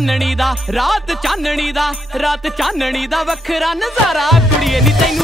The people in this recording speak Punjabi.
ਚਾਨਣੀ ਦਾ ਰਾਤ ਚਾਨਣੀ ਦਾ ਰਾਤ ਚਾਨਣੀ ਦਾ ਵੱਖਰਾ ਨਜ਼ਾਰਾ। ਕੁੜੀਏ ਨਹੀਂ ਤੈਨੂੰ